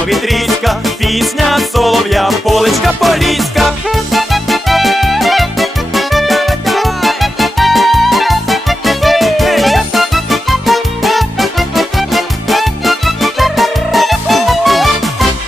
повітрічка, пісня солов'я, поличка поліська.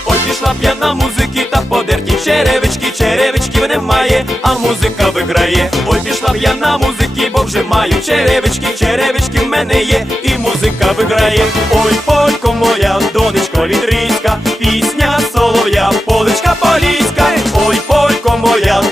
От пішла п'яна музики та подерті черевички, черевичків немає, а музика виграє. Ой, пішла п'яна музики, бо вже маю черевички, черевички в мене є, і музика виграє. Ой,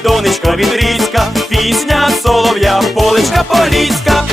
моя, донечко відрізька, пісня солов'я, поличка поліська.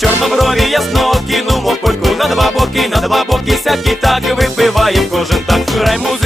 Чорноброві ясно кинумо польку на два боки, на два боки сякі так випиваєм кожен так. Грай музику.